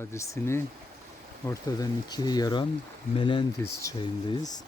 Vadisi'ni ortadan ikiye yaran Melendiz çayındayız.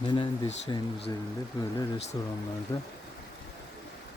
Melendiz çayının üzerinde böyle restoranlarda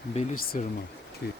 Beliş Sırma köyü.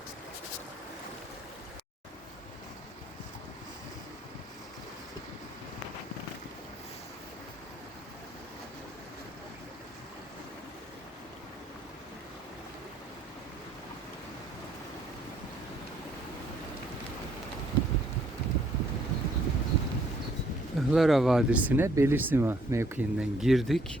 Ihlara Vadisi'ne Belisima mevkiinden girdik.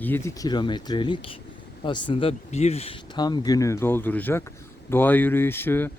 7 kilometrelik aslında bir tam günü dolduracak doğa yürüyüşü,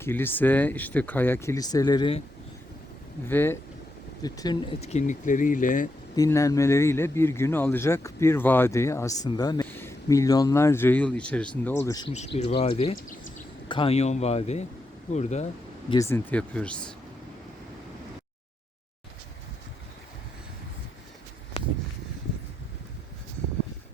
kilise, işte kaya kiliseleri ve bütün etkinlikleriyle, dinlenmeleriyle bir günü alacak bir vadi aslında. Milyonlarca yıl içerisinde oluşmuş bir vadi. Kanyon Vadi. Burada gezinti yapıyoruz.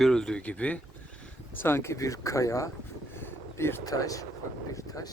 Görüldüğü gibi sanki bir kaya, bir taş, ufak bir taş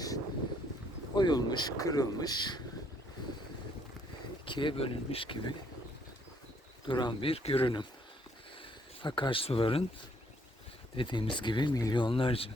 oyulmuş, kırılmış, ikiye bölünmüş gibi duran bir görünüm. Akarsuların dediğimiz gibi milyonlarca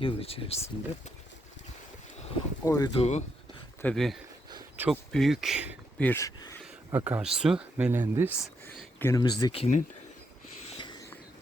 yıl içerisinde oyduğu tabi çok büyük bir akarsu Melendez günümüzdekinin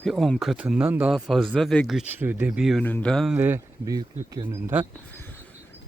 bir 10 katından daha fazla ve güçlü debi yönünden ve büyüklük yönünden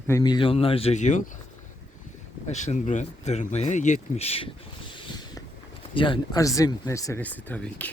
ve milyonlarca yıl aşındırmaya yetmiş. Yani azim meselesi tabii ki.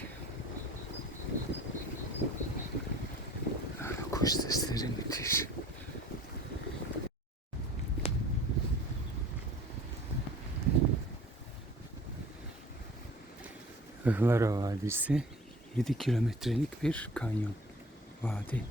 Kuş sesleri müthiş. Ihlara Vadisi 7 kilometrelik bir kanyon vadi.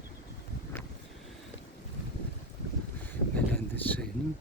Melendez çayının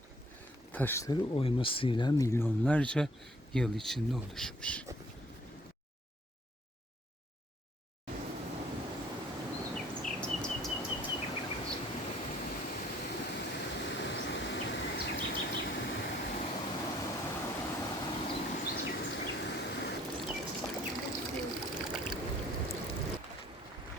taşları oymasıyla milyonlarca yıl içinde oluşmuş.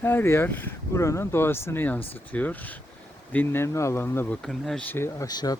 Her yer buranın doğasını yansıtıyor. Dinlenme alanına bakın. Her şey ahşap,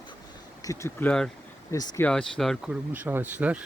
kütükler, eski ağaçlar, kurumuş ağaçlar.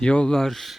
Yollar,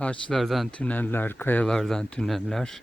ağaçlardan tüneller, kayalardan tüneller.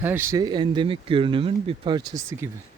Her şey endemik görünümün bir parçası gibi.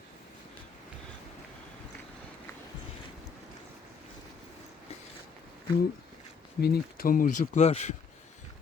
Bu minik tomurcuklar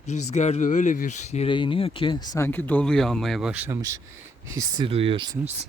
rüzgarda öyle bir yere iniyor ki sanki dolu yağmaya başlamış hissi duyuyorsunuz.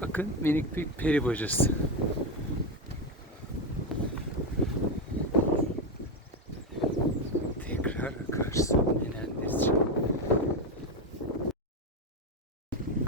Bakın minik bir peri bacası.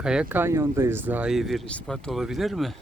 Kaya Kanyon'dayız. Daha iyi bir ispat olabilir mi?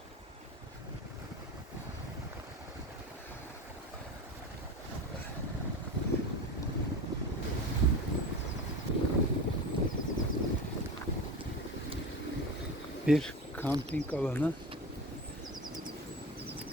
Bir kamping alanı,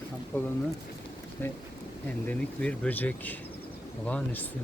kamp alanı ve endemik bir böcek olağanüstü.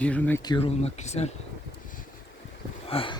Yürümek, yorulmak güzel. Ah.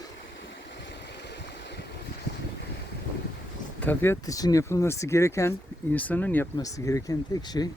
Tabiat için yapılması gereken, insanın yapması gereken tek şey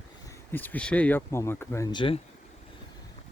hiçbir şey yapmamak bence.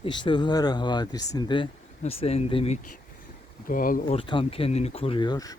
İşte Ihlara Vadisi'nde nasıl endemik doğal ortam kendini koruyor.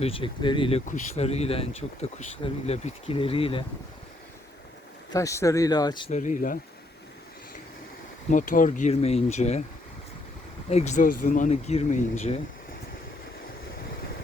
Böcekleriyle, kuşlarıyla, en çok da kuşlarıyla, bitkileriyle, taşlarıyla, ağaçlarıyla motor girmeyince, egzoz dumanı girmeyince,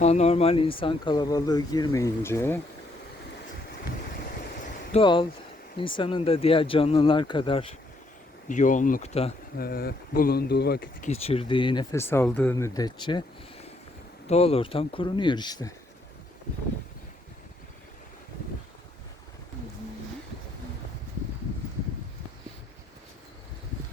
anormal insan kalabalığı girmeyince, doğal insanın da diğer canlılar kadar yoğunlukta e, bulunduğu vakit geçirdiği, nefes aldığı müddetçe doğal ortam korunuyor işte.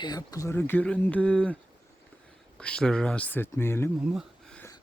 Kaya yapıları göründü. Kuşları rahatsız etmeyelim ama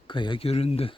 kaya göründü.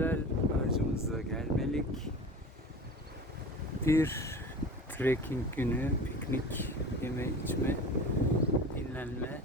Özel aracımızla gelmelik. Bir trekking günü, piknik, yeme içme, dinlenme.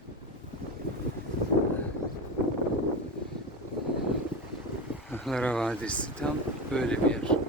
Ahlara Vadisi tam böyle bir yer.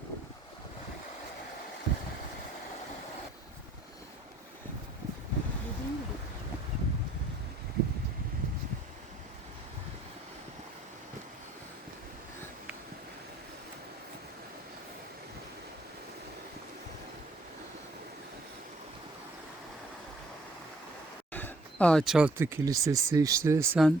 Ağaçaltı Kilisesi, işte San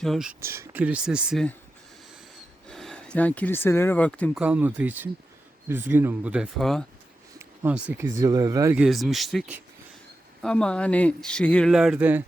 George Kilisesi. Yani kiliselere vaktim kalmadığı için üzgünüm bu defa. 18 yıl evvel gezmiştik. Ama hani şehirlerde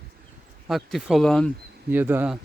aktif olan ya da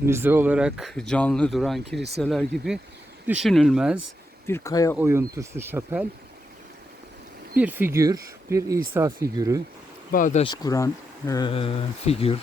müze olarak canlı duran kiliseler gibi düşünülmez. Bir kaya oyuntusu şapel, bir figür, bir İsa figürü, bağdaş kuran e, figür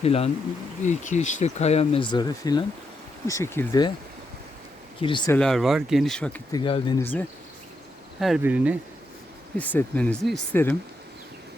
filan, bir iki işte kaya mezarı filan bu şekilde kiliseler var. Geniş vakitte geldiğinizde her birini hissetmenizi isterim.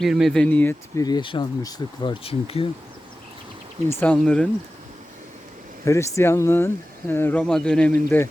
Bir medeniyet, bir yaşanmışlık var çünkü. insanların Hristiyanlığın e, Roma döneminde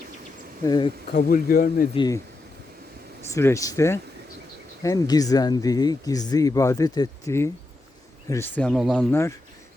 e, kabul görmediği süreçte hem gizlendiği, gizli ibadet ettiği Hristiyan olanlar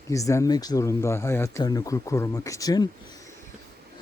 gizlenmek zorunda hayatlarını korumak için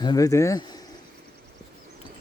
ve de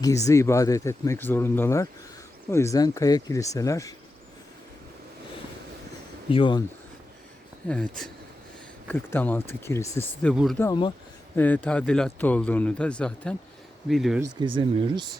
gizli ibadet etmek zorundalar. O yüzden kaya kiliseler yoğun. Evet. Kırkdamaltı Kilisesi de burada ama e, tadilatta olduğunu da zaten biliyoruz, gezemiyoruz.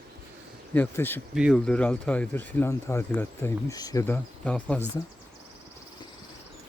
Yaklaşık bir yıldır, altı aydır filan tadilattaymış ya da daha fazla.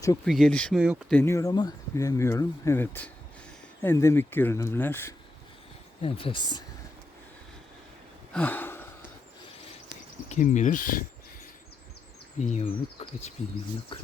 Çok bir gelişme yok deniyor ama bilemiyorum. Evet. Endemik görünümler. Enfes. Ah. Kim bilir bin yıllık, kaç bin yıllık.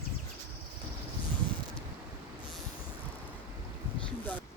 Doğa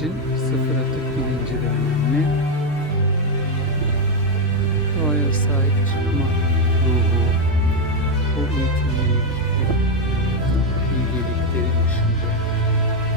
için sıfır atık bilinci de önemli. Doğaya sahip çıkma ruhu, bu eğitimi minik bilgeliklerin dışında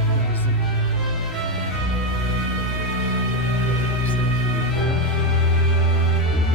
lazım.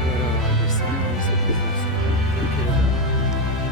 Yara Vadisi'ne 18 Haziran bir kere daha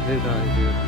veda ediyorum.